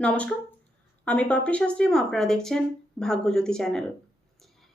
নমস্কার। আমি পাপড়ি শাস্ত্রী আপনারা দেখছেন ভাগ্যজ্যোতি চ্যানেল।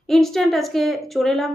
ইনস্ট্যান্ট আজকে চলে এলাম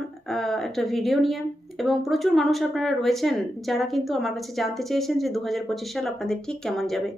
একটা ভিডিও নিয়ে, এবং প্রচুর মানুষ আপনারা রয়েছেন যারা কিন্তু আমার কাছে জানতে চেয়েছেন যে দু হাজার পঁচিশ সাল আপনাদের ঠিক কেমন যাবে।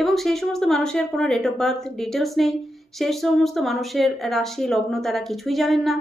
এবং সেই সমস্ত মানুষের কোনো ডেট অফ বার্থ ডিটেলস নেই, সেই সমস্ত মানুষের রাশি, লগ্ন তারা কিছুই জানেন না।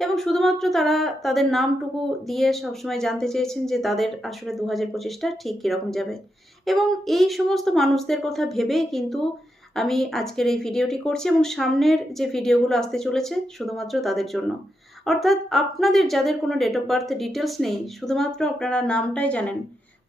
এবং শুধুমাত্র তারা তাদের নামটুকু দিয়ে সবসময় জানতে চেয়েছেন যে তাদের আসলে দু হাজার পঁচিশটা ঠিক কীরকম যাবে। এবং এই সমস্ত মানুষদের কথা ভেবেই কিন্তু আমি আজকের এই ভিডিওটি করছি এবং সামনের যে ভিডিওগুলো আসতে চলেছে শুধুমাত্র তাদের জন্য। অর্থাৎ আপনাদের যাদের কোনো ডেট অফ বার্থ ডিটেলস নেই, শুধুমাত্র আপনারা নামটাই জানেন।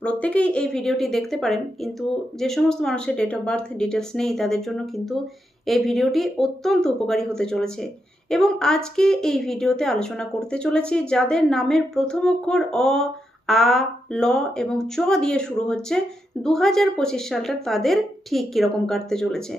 প্রত্যেকেই এই ভিডিওটি দেখতে পারেন, কিন্তু যে সমস্ত মানুষের ডেট অফ বার্থ ডিটেলস নেই, তাদের জন্য কিন্তু এই ভিডিওটি অত্যন্ত উপকারী হতে চলেছে। এবং আজকে এই ভিডিওতে আলোচনা করতে চলেছি যাদের নামের প্রথম অক্ষর অ, আ, ল এবং চ দিয়ে শুরু হচ্ছে দু হাজার পঁচিশ সালটা তাদের ঠিক কীরকম কাটতে চলেছে।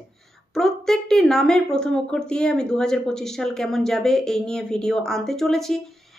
প্রত্যেকটি নামের প্রথম অক্ষর দিয়ে আমি দু হাজার পঁচিশ সাল কেমন যাবে এই নিয়ে ভিডিও আনতে চলেছি।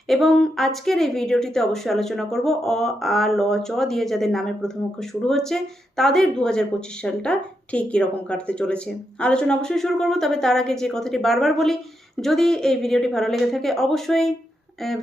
এবং আজকের এই ভিডিওটিতে অবশ্যই আলোচনা করব অ, আ, ল, চ দিয়ে যাদের নামের প্রথম অক্ষর শুরু হচ্ছে, তাদের দু হাজার পঁচিশ সালটা ঠিক কীরকম কাটতে চলেছে। আলোচনা অবশ্যই শুরু করব, তবে তার আগে যে কথাটি বারবার বলি, যদি এই ভিডিওটি ভালো লেগে থাকে, অবশ্যই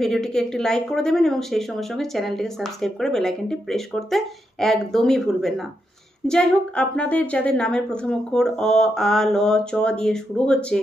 ভিডিওটিকে একটি লাইক করে দেবেন এবং সেই সঙ্গে সঙ্গে চ্যানেলটিকে সাবস্ক্রাইব করে বেলাইকনটি প্রেস করতে একদমই ভুলবেন না। যাই হোক আপনাদের যাদের নামের প্রথম অক্ষর অ, আ, ল, চ দিয়ে শুরু হচ্ছে,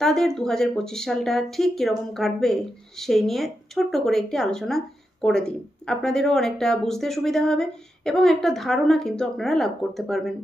তাদের দু হাজার পঁচিশ সালটা ঠিক কীরকম কাটবে সেই নিয়ে ছোট্ট করে একটি আলোচনা করে দিই। আপনাদেরও অনেকটা বুঝতে সুবিধা হবে এবং একটা ধারণা কিন্তু আপনারা লাভ করতে পারবেন।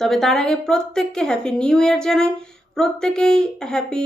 তবে তার আগে প্রত্যেককে হ্যাপি নিউ ইয়ার জানাই। প্রত্যেকেই হ্যাপি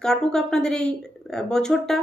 কাটুক আপনাদের এই বছরটা।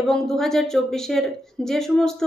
এবং দু হাজার চব্বিশের যে সমস্ত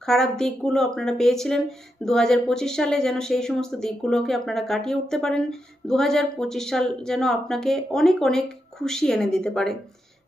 খারাপ দিকগুলো আপনারা পেয়েছিলেন দু হাজার পঁচিশ সালে যেন সেই সমস্ত দিকগুলোকে আপনারা কাটিয়ে উঠতে পারেন দু হাজার পঁচিশ সাল যেন আপনাকে অনেক অনেক খুশি এনে দিতে পারে।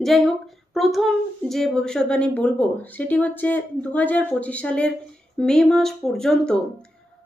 যাই হোক, প্রথম যে ভবিষ্যৎবাণী বলব, সেটি হচ্ছে দু হাজার পঁচিশ সালের মে মাস পর্যন্ত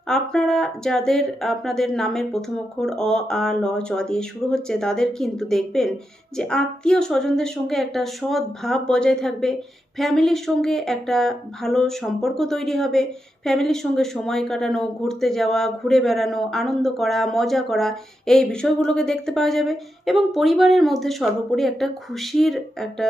আপনারা যাদের আপনাদের নামের প্রথম অক্ষর অ, আ, ল, চ দিয়ে শুরু হচ্ছে, তাদের কিন্তু দেখবেন যে আত্মীয় স্বজনদের সঙ্গে একটা সৎ ভাব বজায় থাকবে। ফ্যামিলির সঙ্গে একটা ভালো সম্পর্ক তৈরি হবে। ফ্যামিলির সঙ্গে সময় কাটানো, ঘুরতে যাওয়া, ঘুরে বেড়ানো, আনন্দ করা, মজা করা, এই বিষয়গুলোকে দেখতে পাওয়া যাবে। এবং পরিবারের মধ্যে সর্বোপরি একটা খুশির একটা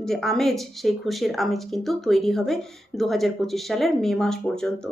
যে আমেজ, সেই খুশির আমেজ কিন্তু তৈরি হবে দু হাজার পঁচিশ সালের মে মাস পর্যন্ত।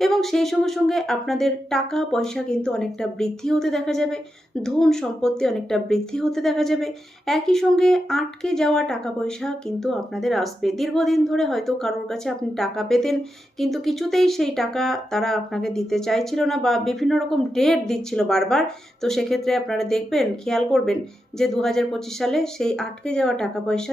এবং সেই সঙ্গে সঙ্গে আপনাদের টাকা, পয়সা কিন্তু অনেকটা বৃদ্ধি হতে দেখা যাবে, ধন সম্পত্তি অনেকটা বৃদ্ধি হতে দেখা যাবে। একই সঙ্গে আটকে যাওয়া টাকা, পয়সা কিন্তু আপনাদের আসবে। দীর্ঘদিন ধরে হয়তো কারোর কাছে আপনি টাকা পেতেন, কিন্তু কিছুতেই সেই টাকা তারা আপনাকে দিতে চাইছিল না বা বিভিন্ন রকম ডেট দিচ্ছিল বারবার। তো সেক্ষেত্রে আপনারা দেখবেন, খেয়াল করবেন যে দু হাজার পঁচিশ সালে সেই আটকে যাওয়া টাকা, পয়সা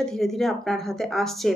ধীরে ধীরে আপনার হাতে আসছে।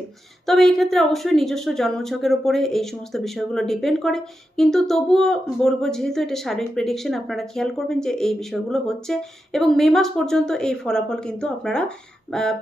তবে এই ক্ষেত্রে অবশ্যই নিজস্ব জন্মছকের উপরে এই সমস্ত বিষয়গুলো ডিপেন্ড করে। কিন্তু তবুও বলব, যেহেতু এটা শারীরিক প্রেডিকশন আপনারা খেয়াল করবেন যে এই বিষয়গুলো হচ্ছে এবং মে মাস পর্যন্ত এই ফলাফল কিন্তু আপনারা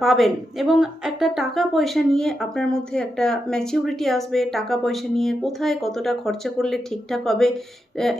পাবেন। এবং একটা টাকা পয়সা নিয়ে আপনার মধ্যে একটা ম্যাচিউরিটি আসবে, টাকা পয়সা নিয়ে কোথায় কতটা খরচা করলে ঠিকঠাক হবে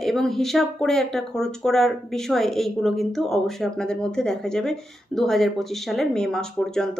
এবং হিসাব করে একটা খরচ করার বিষয় এইগুলো কিন্তু অবশ্যই আপনাদের মধ্যে দেখা যাবে দু হাজার পঁচিশ সালের মে মাস পর্যন্ত।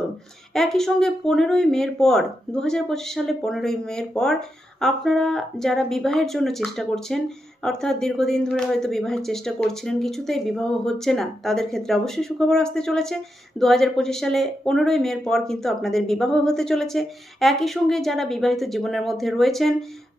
একই সঙ্গে পনেরোই মের পর দু হাজার পঁচিশ সালে পনেরোই মের পর আপনারা যারা বিবাহের জন্য চেষ্টা করছেন অর্থাৎ দীর্ঘদিন ধরে হয়তো বিবাহের চেষ্টা করছিলেন, কিছুতেই বিবাহ হচ্ছে না। তাদের ক্ষেত্রে অবশ্যই সুখবর আসতে চলেছে। দু সালে পনেরোই মের পর কিন্তু আপনাদের বিবাহ হতে চলেছে। একই সঙ্গে যারা বিবাহিত জীবনের মধ্যে রয়েছেন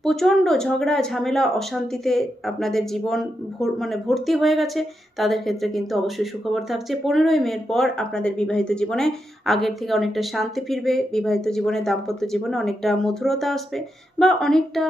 প্রচণ্ড ঝগড়া, ঝামেলা, অশান্তিতে আপনাদের জীবন ভর মানে ভর্তি হয়ে গেছে। তাদের ক্ষেত্রে কিন্তু অবশ্যই সুখবর থাকছে। পনেরোই মের পর আপনাদের বিবাহিত জীবনে আগের থেকে অনেকটা শান্তি ফিরবে। বিবাহিত জীবনে, দাম্পত্য জীবনে অনেকটা মধুরতা আসবে বা অনেকটা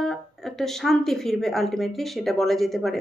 একটা শান্তি ফিরবে আলটিমেটলি সেটা বলা যেতে পারে।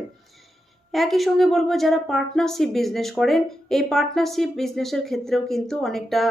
একই সঙ্গে বলব যারা পার্টনারশিপ বিজনেস করেন, এই পার্টনারশিপ বিজনেসের ক্ষেত্রেও কিন্তু অনেকটা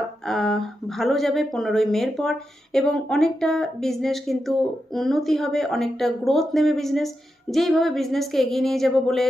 ভালো যাবে পনেরোই মের পর এবং অনেকটা বিজনেস কিন্তু উন্নতি হবে, অনেকটা গ্রোথ নেবে বিজনেস যেইভাবে বিজনেসকে এগিয়ে নিয়ে যাব বলে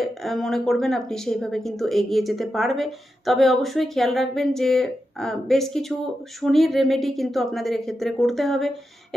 মনে করবেন আপনি, সেইভাবে কিন্তু এগিয়ে যেতে পারবে। তবে অবশ্যই খেয়াল রাখবেন যে বেশ কিছু শনির রেমেডি কিন্তু আপনাদের এক্ষেত্রে করতে হবে।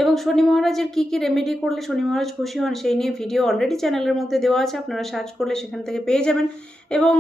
এবং শনি মহারাজের কী কী রেমেডি করলে শনি মহারাজ খুশি হন, সেই নিয়ে ভিডিও অলরেডি চ্যানেলের মধ্যে দেওয়া আছে, আপনারা সার্চ করলে সেখান থেকে পেয়ে যাবেন। এবং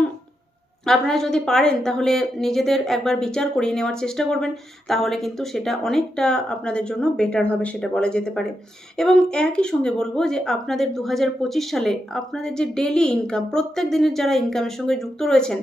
আপনারা যদি পারেন তাহলে নিজেদের একবার বিচার করিয়ে নেওয়ার চেষ্টা করবেন, তাহলে কিন্তু সেটা অনেকটা আপনাদের জন্য বেটার হবে সেটা বলা যেতে পারে। এবং একই সঙ্গে বলব যে আপনাদের দু হাজার পঁচিশ সালে আপনাদের যে ডেলি ইনকাম প্রত্যেক দিনের যারা ইনকামের সঙ্গে যুক্ত রয়েছেন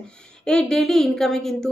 এই ডেলি ইনকামে কিন্তু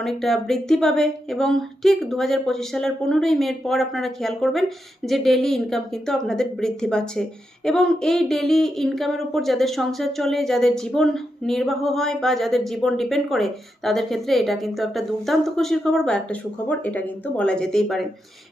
অনেকটা বৃদ্ধি পাবে এবং ঠিক দু হাজার পঁচিশ সালের পনেরোই মের পর আপনারা খেয়াল করবেন যে ডেলি ইনকাম কিন্তু আপনাদের বৃদ্ধি পাচ্ছে। এবং এই ডেলি ইনকামের উপর যাদের সংসার চলে, যাদের জীবন নির্বাহ হয় বা যাদের জীবন ডিপেন্ড করে, তাদের ক্ষেত্রে এটা কিন্তু একটা দুর্দান্ত খুশির খবর বা একটা সুখবর, এটা কিন্তু বলা যেতেই পারে।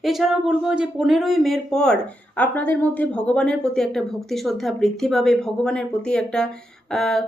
এছাড়াও বলব যে পনেরোই মের পর আপনাদের মধ্যে ভগবানের প্রতি একটা ভক্তি শ্রদ্ধা বৃদ্ধি পাবে, ভগবানের প্রতি একটা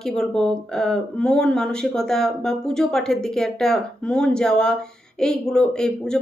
কি বলব মন মানসিকতা বা পুজো পাঠের দিকে একটা মন যাওয়া, এইগুলো, এই পুজো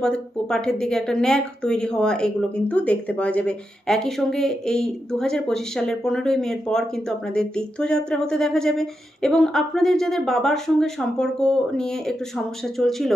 পাঠের দিকে একটা ন্যাক তৈরি হওয়া, এগুলো কিন্তু দেখতে পাওয়া যাবে। একই সঙ্গে এই দু হাজার পঁচিশ সালের পনেরোই মের পর কিন্তু আপনাদের তীর্থযাত্রা হতে দেখা যাবে এবং আপনাদের যাদের বাবার সঙ্গে সম্পর্ক নিয়ে একটু সমস্যা চলছিল,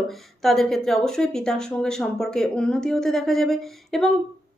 তাদের ক্ষেত্রে অবশ্যই পিতার সঙ্গে সম্পর্কে উন্নতি হতে দেখা যাবে এবং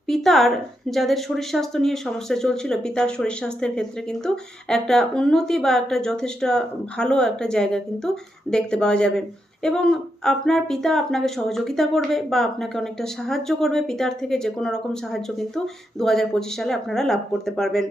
পিতার যাদের শরীর স্বাস্থ্য নিয়ে সমস্যা চলছিল, পিতার শরীর স্বাস্থ্যের ক্ষেত্রে কিন্তু একটা উন্নতি বা একটা যথেষ্ট ভালো একটা জায়গা কিন্তু দেখতে পাওয়া যাবে। এবং আপনার পিতা আপনাকে সহযোগিতা করবে বা আপনাকে অনেকটা সাহায্য করবে। পিতার থেকে যে কোনো রকম সাহায্য কিন্তু দু হাজার পঁচিশ সালে আপনারা লাভ করতে পারবেন।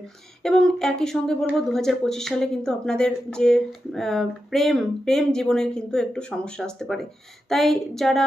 এবং একই সঙ্গে বলব দু হাজার পঁচিশ সালে কিন্তু আপনাদের যে প্রেম প্রেম জীবনের কিন্তু একটু সমস্যা আসতে পারে। তাই যারা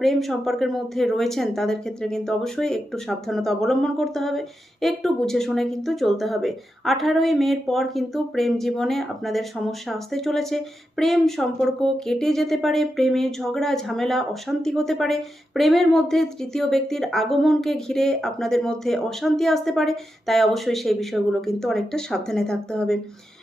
প্রেম সম্পর্কের মধ্যে রয়েছেন, তাদের ক্ষেত্রে কিন্তু অবশ্যই একটু সাবধানতা অবলম্বন করতে হবে। একটু বুঝে শুনে কিন্তু চলতে হবে। আঠারোই মের পর কিন্তু প্রেম জীবনে আপনাদের সমস্যা আসতে চলেছে। প্রেম সম্পর্ক কেটে যেতে পারে প্রেমে ঝগড়া, ঝামেলা, অশান্তি হতে পারে। প্রেমের মধ্যে তৃতীয় ব্যক্তির আগমনকে ঘিরে আপনাদের মধ্যে অশান্তি আসতে পারে। তাই অবশ্যই সেই বিষয়গুলো কিন্তু অনেকটা সাবধানে থাকতে হবে।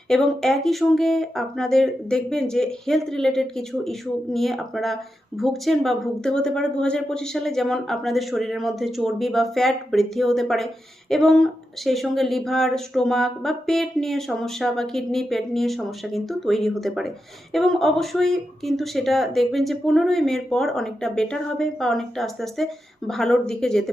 এবং একই সঙ্গে আপনাদের দেখবেন যে হেলথ রিলেটেড কিছু ইস্যু নিয়ে আপনারা ভুগছেন বা ভুগতে হতে পারে দু হাজার পঁচিশ সালে, যেমন আপনাদের শরীরের মধ্যে চর্বি বা ফ্যাট বৃদ্ধি হতে পারে এবং সেই সঙ্গে লিভার স্টোমাক বা পেট নিয়ে সমস্যা বা কিডনি পেট নিয়ে সমস্যা কিন্তু তৈরি হতে পারে। এবং অবশ্যই কিন্তু সেটা দেখবেন যে পনেরোই মের পর অনেকটা বেটার হবে বা অনেকটা আস্তে আস্তে ভালোর দিকে যেতে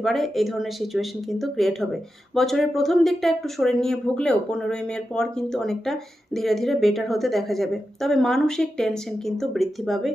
পারে, এই ধরনের সিচুয়েশন কিন্তু ক্রিয়েট হবে। বছরের প্রথম দিকটা একটু শরীর নিয়ে ভুগলেও পনেরোই মের পর কিন্তু অনেকটা ধীরে ধীরে বেটার হতে দেখা যাবে। তবে মানসিক টেনশন কিন্তু বৃদ্ধি পাবে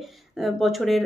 বছরের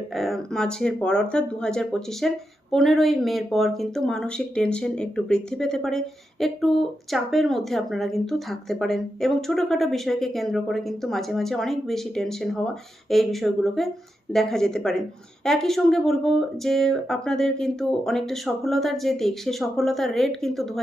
মাঝের পর। অর্থাৎ দু হাজার পঁচিশের পনেরোই মের পর কিন্তু মানসিক টেনশন একটু বৃদ্ধি পেতে পারে, একটু চাপের মধ্যে আপনারা কিন্তু থাকতে পারেন। এবং ছোটোখাটো বিষয়কে কেন্দ্র করে কিন্তু মাঝে মাঝে অনেক বেশি টেনশন হওয়া এই বিষয়গুলোকে দেখা যেতে পারে। একই সঙ্গে বলব যে আপনাদের কিন্তু অনেকটা সফলতার যে দিক, সে সফলতার রেট কিন্তু দু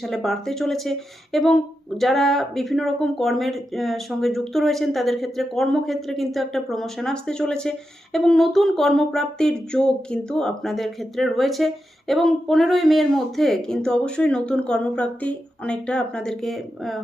সালে বাড়তে চলেছে। এবং যারা বিভিন্ন রকম কর্মের সঙ্গে যুক্ত রয়েছেন, তাদের ক্ষেত্রে কর্মক্ষেত্রে কিন্তু একটা প্রমোশন আসতে চলেছে এবং নতুন কর্মপ্রাপ্তির যোগ কিন্তু আপনাদের ক্ষেত্রে রয়েছে। এবং পনেরোই মেয়ের মধ্যে কিন্তু অবশ্যই নতুন কর্মপ্রাপ্তি অনেকটা আপনাদেরকে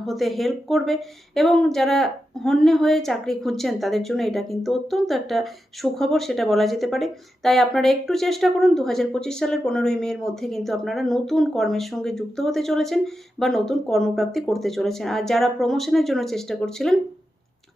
হতে হেল্প করবে এবং যারা হন্যে হয়ে চাকরি খুঁজছেন তাদের জন্য এটা কিন্তু অত্যন্ত একটা সুখবর সেটা বলা যেতে পারে। তাই আপনারা একটু চেষ্টা করুন দু হাজার পঁচিশ সালের পনেরোই মেয়ের মধ্যে কিন্তু আপনারা নতুন কর্মের সঙ্গে যুক্ত হতে চলেছেন বা নতুন কর্মপ্রাপ্তি করতে চলেছেন। আর যারা প্রমোশনের জন্য চেষ্টা করছিলেন,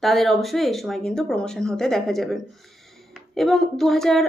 তাদের অবশ্যই এই সময় কিন্তু প্রমোশন হতে দেখা যাবে। এবং দু হাজার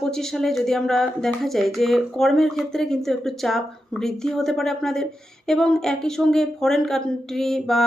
পঁচিশ সালে যদি আমরা দেখা যায় যে কর্মের ক্ষেত্রে কিন্তু একটু চাপ বৃদ্ধি হতে পারে আপনাদের এবং একই সঙ্গে ফরেন কান্ট্রি বা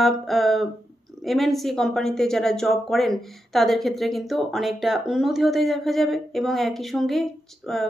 এমএনসি কোম্পানিতে যারা জব করেন, তাদের ক্ষেত্রে কিন্তু অনেকটা উন্নতি হতে দেখা যাবে এবং একই সঙ্গে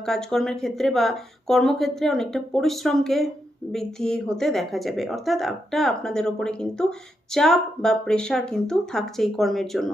কাজকর্মের ক্ষেত্রে বা কর্মক্ষেত্রে অনেকটা পরিশ্রমকে বৃদ্ধি হতে দেখা যাবে। অর্থাৎ একটা আপনাদের ওপরে কিন্তু চাপ বা প্রেশার কিন্তু থাকছে এই কর্মের জন্য।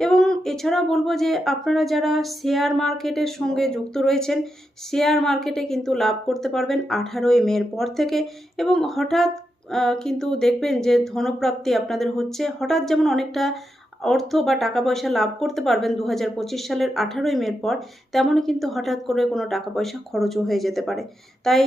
এবং এছাড়াও বলব যে আপনারা যারা শেয়ার মার্কেটের সঙ্গে যুক্ত রয়েছেন শেয়ার মার্কেটে কিন্তু লাভ করতে পারবেন আঠারোই মের পর থেকে। এবং হঠাৎ কিন্তু দেখবেন যে ধনপ্রাপ্তি আপনাদের হচ্ছে হঠাৎ যেমন অনেকটা অর্থ বা টাকা পয়সা লাভ করতে পারবেন দু হাজার পঁচিশ সালের আঠারোই মের পর, তেমনই কিন্তু হঠাৎ করে কোনো টাকা পয়সা খরচও হয়ে যেতে পারে। তাই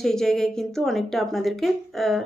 সেই জায়গায় কিন্তু অনেকটা আপনাদেরকে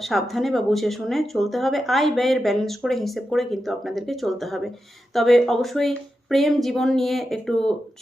সাবধানে বা বুঝে শুনে চলতে হবে। আয় ব্যয়ের ব্যালেন্স করে, হিসেব করে কিন্তু আপনাদেরকে চলতে হবে। তবে অবশ্যই প্রেম জীবন নিয়ে একটু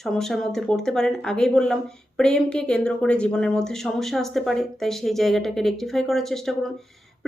সমস্যার মধ্যে পড়তে পারেন। আগেই বললাম, প্রেমকে কেন্দ্র করে জীবনের মধ্যে সমস্যা আসতে পারে। তাই সেই জায়গাটাকে রেকটিফাই করার চেষ্টা করুন।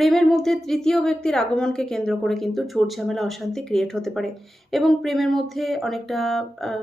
প্রেমের মধ্যে তৃতীয় ব্যক্তির আগমনকে কেন্দ্র করে কিন্তু ঝামেলা, অশান্তি ক্রিয়েট হতে পারে। এবং প্রেমের মধ্যে অনেকটা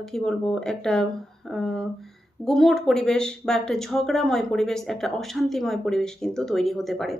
কি বলব, একটা গুমোট পরিবেশ বা একটা ঝগড়াময় পরিবেশ, একটা অশান্তিময় পরিবেশ কিন্তু তৈরি হতে পারে।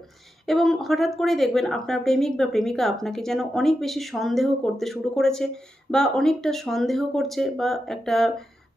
এবং হঠাৎ করে দেখবেন আপনার প্রেমিক বা প্রেমিকা আপনাকে যেন অনেক বেশি সন্দেহ করতে শুরু করেছে বা অনেকটা সন্দেহ করছে বা একটা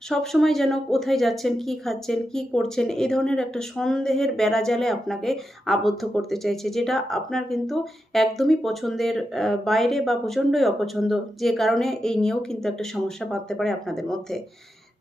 সব সময় যেন কোথায় যাচ্ছেন, কি খাচ্ছেন, কি করছেন, এই ধরনের একটা সন্দেহের বেড়া বেড়াজালে আপনাকে আবদ্ধ করতে চাইছে, যেটা আপনার কিন্তু একদমই পছন্দের বাইরে বা প্রচণ্ডই অপছন্দ, যে কারণে এই নিয়েও কিন্তু একটা সমস্যা বাঁধতে পারে আপনাদের মধ্যে।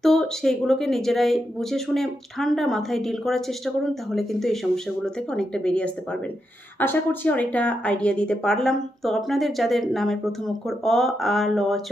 তো সেইগুলোকে নিজেরাই বুঝে শুনে ঠান্ডা মাথায় ডিল করার চেষ্টা করুন, তাহলে কিন্তু এই সমস্যাগুলো থেকে অনেকটা বেরিয়ে আসতে পারবেন। আশা করছি অনেকটা আইডিয়া দিতে পারলাম। তো আপনাদের যাদের নামের প্রথম অক্ষর অ, আ, ল, চ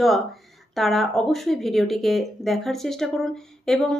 তারা অবশ্যই ভিডিওটিকে দেখার চেষ্টা করুন এবং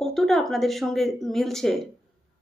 কতটা আপনাদের সঙ্গে মিলছে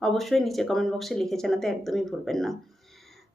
অবশ্যই নিচে কমেন্ট বক্সে লিখে জানাতে একদমই ভুলবেন না।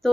তো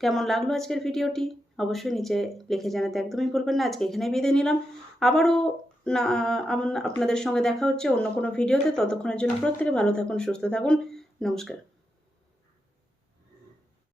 কেমন লাগল আজকের ভিডিওটি? অবশ্যই নিচে লিখে জানাতে একদমই ভুলবেন না। আজকে এখানেই বিদায় নিলাম। আবারও না আপনাদের সঙ্গে দেখা হচ্ছে অন্য কোনো ভিডিওতে। ততক্ষণের জন্য প্রত্যেকে ভালো থাকুন, সুস্থ থাকুন। নমস্কার।